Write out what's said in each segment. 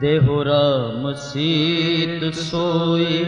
ਦੇਹੁ ਰਾਮ ਸੀਤ ਸੋਈ,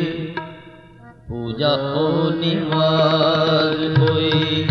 ਪੂਜਾ ਕੋ ਨਿਵਾਰ ਹੋਈ।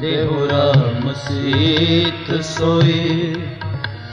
ਦੇਹੁ ਰਾਮ ਸੀਤ ਸੋਈ,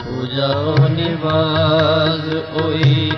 ਪੂਜਾ ਕੋ ਨਿਵਾਰ ਹੋਈ।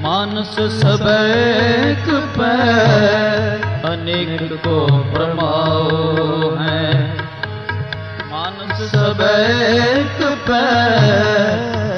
ਮਾਨਸ ਸਬੈਕ ਪੈ अनेक को प्रमाओ है। मानस सबैक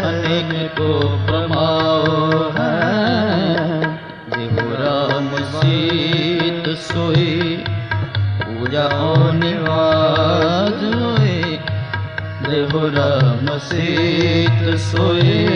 अनेक को प्रमाओ है। देहो राम सोई, पूजा निवाज होई। सीत सोई,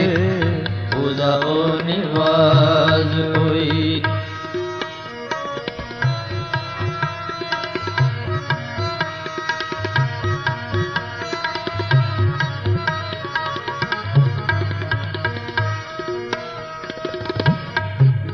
पूजा निवाज होई।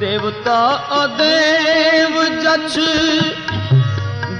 देवता अदेव जछ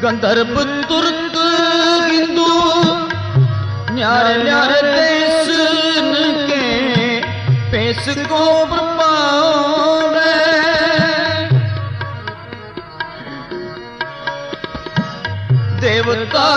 गंधर्व तुर्क हिंदू। न्यारे न्यारे देश के पेश को देवता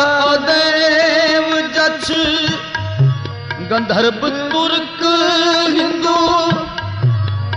देव जछ गंधर्व तुर्क हिंदू।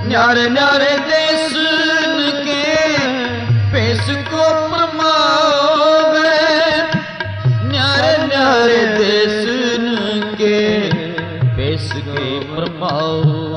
न्यारे न्यारे देश प्रभाव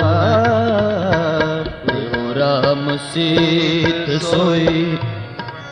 राम सीत सोई,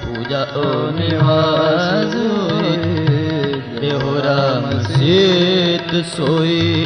पूजा ओ निवास देहो राम सीत सोई,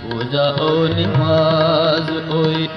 पूजा ओ निवास ओई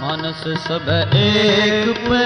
मानस सब एक पे,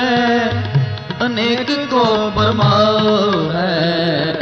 अनेक को परमाओ है।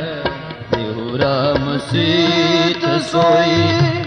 देहु राम सीत सोई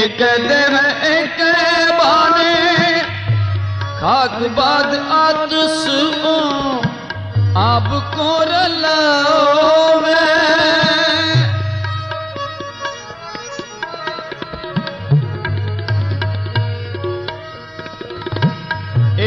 एक देव एक बाने। खाक बाद आतस ओ आप को रलावे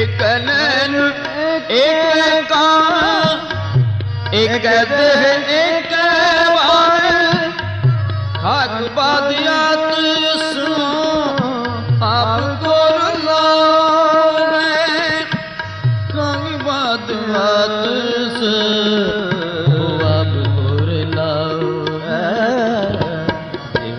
एक नैन, एक कान, एक एक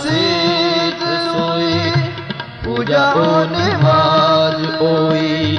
सीत सोई, पूजा निवाज ओई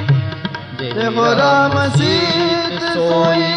देव राम सीत सोई,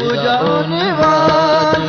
पूजा निवाज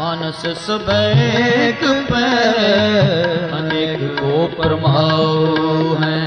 मानस सबैक पे अनेक को परमाओ है।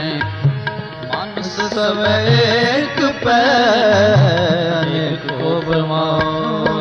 मानस सबैक पे अनेक को परमाओ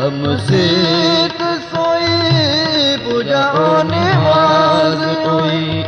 राम सीत सोई पूजा ओ निवास कोई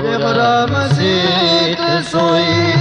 देव राम सीत सोई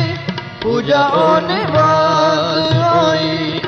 पूजा ओ निवास कोई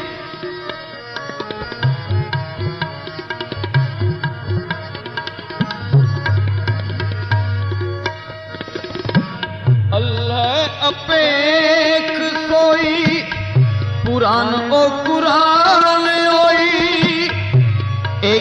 अल्लाह अपेख कोई पुराण ओ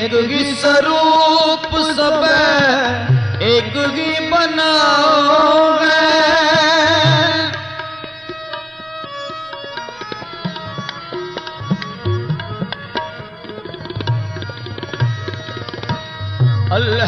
एक ही स्वरूप सब एक ही। बनाओ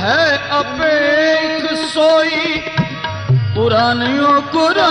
है अपेक सोई, पुरानियों कुरानोई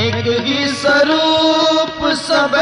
एक ही स्वरूप सब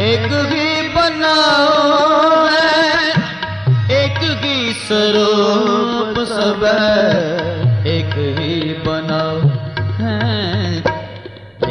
एक ही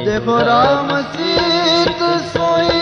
देखो राम सीत सोई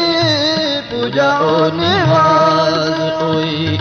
पूजाओ निवास होई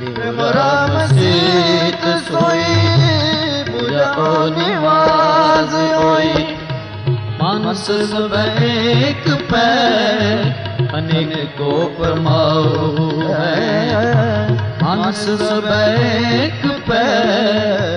देखो राम सीत सोई पूजाओ निवास होई मानस सब एक पैर अनेक को परमाओ है मानस सब एक पैर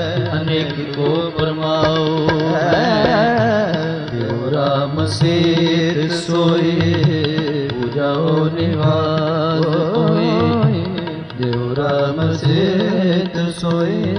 ਨਿਵਾਸ ਹੋਏ। ਦੇਵ ਰਾਮ ਸੇਤ ਸੋਏ।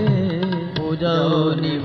ਪੂਜਾ ਨਿ